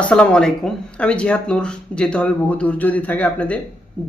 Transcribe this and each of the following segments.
আসসালামু আলাইকুম। আমি জিহাদ নূর, যেতে হবে বহু দূর যদি থাকে আপনাদের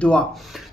দোয়া।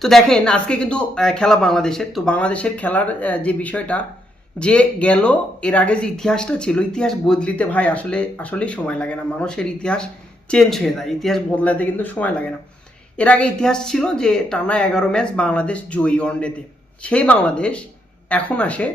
তো দেখেন, আজকে কিন্তু খেলা বাংলাদেশের তো বাংলাদেশের খেলার যে বিষয়টা, যে গেল, এর আগে যে ইতিহাসটা ছিল, ইতিহাস বদলিতে ভাই আসলে, আসলেই সময় লাগে না। মানুষের ইতিহাস চেঞ্জ হয়ে যায়। ইতিহাস বদলাতে কিন্তু সময় লাগে না। এর আগে ইতিহাস ছিল যে, টানা এগারো ম্যাচ বাংলাদেশ জয়ী ওয়ানডেতে। সেই বাংলাদেশ এখন আসে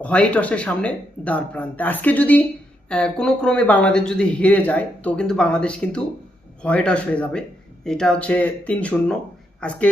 হোয়াইট হাউসের সামনে দ্বার প্রান্তে। আজকে যদি কোনো ক্রমে বাংলাদেশ যদি হেরে যায়, তো কিন্তু বাংলাদেশ কিন্তু হোয়াইট হাউস হয়ে যাবে। এটা হচ্ছে তিন শূন্য। আজকে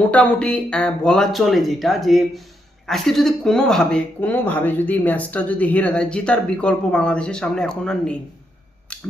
মোটামুটি বলা চলে যেটা যে, আজকে যদি কোনোভাবে কোনোভাবে যদি ম্যাচটা যদি হেরে যায়, জেতার বিকল্প বাংলাদেশের সামনে এখন আর নেই।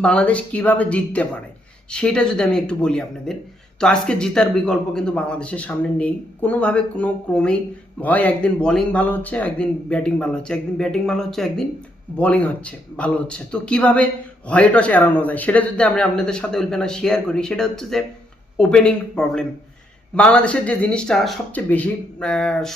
বাংলাদেশ কীভাবে জিততে পারে? সেটা যদি আমি একটু বলি আপনাদের, তো আজকে জিতার বিকল্প কিন্তু বাংলাদেশের সামনে নেই। কোনোভাবে কোনো ক্রমেই হয় একদিন বোলিং ভালো হচ্ছে, একদিন ব্যাটিং ভালো হচ্ছে। একদিন ব্যাটিং ভালো হচ্ছে, একদিন বোলিং হচ্ছে, ভালো হচ্ছে। তো কীভাবে হোয়াইট টস এড়ানো যায়? সেটা যদি আমরা আপনাদের সাথে ওইখানে শেয়ার করি, সেটা হচ্ছে যে ওপেনিং প্রবলেম বাংলাদেশের যে জিনিসটা সবচেয়ে বেশি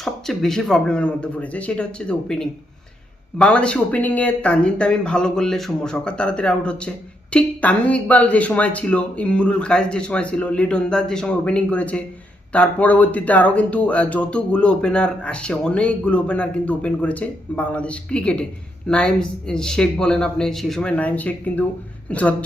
সবচেয়ে বেশি প্রবলেমের মধ্যে পড়েছে, সেটা হচ্ছে যে ওপেনিং বাংলাদেশি ওপেনিংয়ে তানজিন তামিম ভালো করলে সৌম্য সরকার তাড়াতাড়ি আউট হচ্ছে। ঠিক তামিম ইকবাল যে সময় ছিল, ইমরুল কায়েস যে সময় ছিল, লিটন দাস যে সময় ওপেনিং করেছে, তার পরবর্তীতে আরও কিন্তু যতগুলো ওপেনার আসছে, অনেকগুলো ওপেনার কিন্তু ওপেন করেছে বাংলাদেশ ক্রিকেটে নাইম শেখ বলেন আপনি সেই সময় নাইম শেখ কিন্তু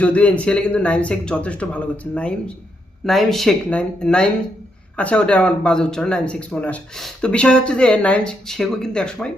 যদিও এনসিএলে কিন্তু নাইম শেখ যথেষ্ট ভালো করছে। নাইম নাইম শেখ, নাইম নাইম আচ্ছা ওটা আমার বাজে উচ্চারণ, নাইম সিক্স মনে আসে। তো বিষয় হচ্ছে যে, নাইম শেখও কিন্তু একসময়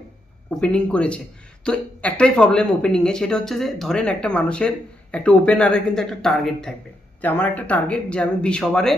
ওপেনিং করেছে। তো একটাই প্রবলেম ওপেনিংয়ে সেটা হচ্ছে যে, ধরেন একটা মানুষের একটা ওপেনারের কিন্তু একটা টার্গেট থাকবে। যে আমার একটা টার্গেট যে আমি বিশ ওভারে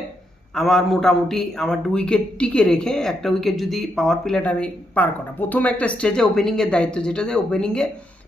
আমার মোটামুটি আমার দু উইকেট টিকে রেখে একটা উইকেট যদি পাওয়ার প্লেটা আমি পার করা। প্রথম একটা স্টেজে ওপেনিংয়ের দায়িত্ব যেটা যে ওপেনিংয়ে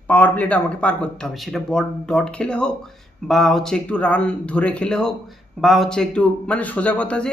পাওয়ার প্লেটা আমাকে পার করতে হবে। সেটা বট ডট খেলে হোক বা হচ্ছে একটু রান ধরে খেলে হোক বা হচ্ছে একটু মানে সোজা কথা যে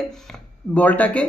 বলটাকে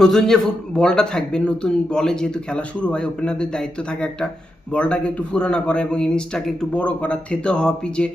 নতুন যে ফুট বলটা থাকবে, নতুন বলে যেহেতু খেলা শুরু হয় ওপেনারদের দায়িত্ব থাকে একটা বলটাকে একটু পুরোনা করা এবং ইনিংসটাকে একটু বড় করা, থেতে হওয়া পিচে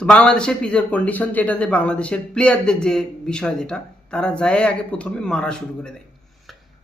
তো বাংলাদেশের পিচের কন্ডিশন যেটা, যে বাংলাদেশের প্লেয়ারদের যে বিষয় যেটা, তারা যায় আগে প্রথমে মারা শুরু করে দেয়।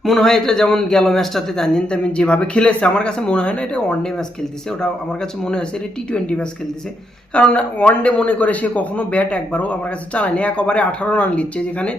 মনে হয় এটা যেমন গেল ম্যাচটাতে তানজিন তামিম যেভাবে খেলেছে, আমার কাছে মনে হয় না এটা ওয়ান ডে ম্যাচ খেলতেছে। ওটা আমার কাছে মনে হয়েছে এটা টি টোয়েন্টি ম্যাচ খেলতেছে। কারণ ওয়ান ডে মনে করে সে কখনো ব্যাট একবারও আমার কাছে চালায়নি। এক ওভারে আঠারো রান নিচ্ছে যেখানে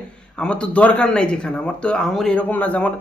আমার তো দরকার নাই যেখানে। আমার তো আমার এরকম না যে আমার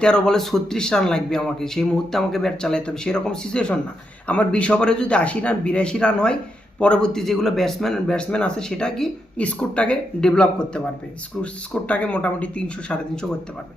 তেরো বলে ছত্রিশ রান লাগবে আমাকে। সেই মুহূর্তে আমাকে ব্যাট চালাইতে হবে। সেরকম সিচুয়েশন না। আমার বিশ ওভারে যদি আশি রান, বিরাশি রান হয়, পরবর্তী যেগুলো ব্যাটসম্যান ব্যাটসম্যান আছে, সেটা কি স্কোরটাকে ডেভেলপ করতে পারবে। স্কোর স্কোরটাকে মোটামুটি তিনশো, সাড়ে তিনশো করতে পারবে।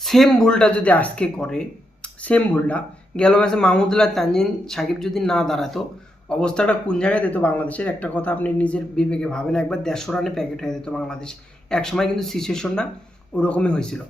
সেম ভুলটা যদি আজকে করে সেম ভুলটা, গেল ম্যাচে মাহমুদুল্লাহ, তানজিন, সাকিব যদি না দাঁড়াতো অবস্থাটা কোন জায়গায় দিত বাংলাদেশের একটা কথা আপনি নিজের বিবেকে ভাবেন। একবার দেড়শো রানে প্যাকেট হয়ে যেত বাংলাদেশ। এক সময় কিন্তু সিচুয়েশনটা ওরকমই হয়েছিল।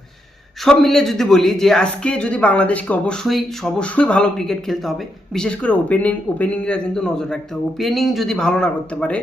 সব মিলিয়ে যদি বলি যে আজকে যদি বাংলাদেশকে অবশ্যই অবশ্যই ভালো ক্রিকেট খেলতে হবে, বিশেষ করে ওপেনিং ওপেনিংরা কিন্তু নজর রাখতে হবে। ওপেনিং যদি ভালো না করতে পারে,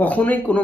কখনোই কোনো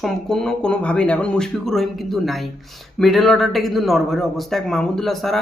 সম্পূর্ণ কোনোভাবেই না। এখন মুশফিকুর রহিম কিন্তু নাই। মিডল অর্ডারটা কিন্তু নরভরের অবস্থা। এক মাহমুদুল্লাহ সারা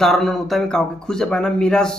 দাঁড়ানোর মতো আমি কাউকে খুঁজে পাই না। মিরাজ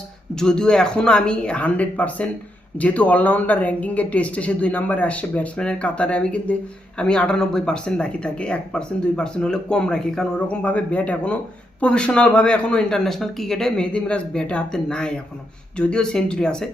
যদিও এখনও আমি হান্ড্রেড পার্সেন্ট যেহেতু অলরাউন্ডার র্যাঙ্কিংয়ে টেস্টে সে দুই নম্বরে আসছে ব্যাটসম্যানের কাতারে, আমি কিন্তু, আমি আটানব্বই পার্সেন্ট রাখি থাকে এক পার্সেন্ট দুই পার্সেন্ট হলে কম রাখি। কারণ ওরকমভাবে ব্যাট এখনও প্রফেশনালভাবে এখনও ইন্টারন্যাশনাল ক্রিকেটে মেহেদি মিরাজ ব্যাটে হাতে নাই এখনও যদিও সেঞ্চুরি আছে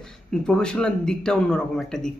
প্রফেশনাল দিকটা অন্যরকম একটা দিক।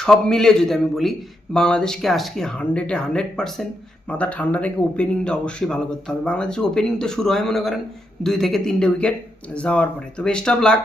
সব মিলিয়ে যদি আমি বলি, বাংলাদেশকে আজকে হান্ড্রেডে হান্ড্রেড পার্সেন্ট মাথা ঠান্ডা রেখে ওপেনিংটা অবশ্যই ভালো করতে হবে। বাংলাদেশের ওপেনিং তো শুরু হয়, মনে করেন, দুই থেকে তিনটে উইকেট যাওয়ার পরে। তো বেস্ট অফ লাক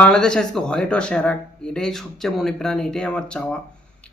বাংলাদেশ আজকে হোয়াইট ও সেরাক, এটাই সবচেয়ে মনে প্রাণ, এটাই আমার চাওয়া।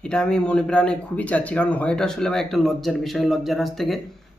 এটা আমি মনে প্রাণে খুবই চাচ্ছি, কারণ হোয়াইট আসলে ভাই একটা লজ্জার বিষয়, লজ্জার হাত থেকে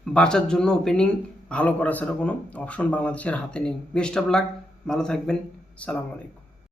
বাঁচার জন্য ওপেনিং ভালো করা ছাড়া কোনো অপশন বাংলাদেশের হাতে নেই। বেস্ট অফ লাক ভালো থাকবেন, সালাম আলাইকুম।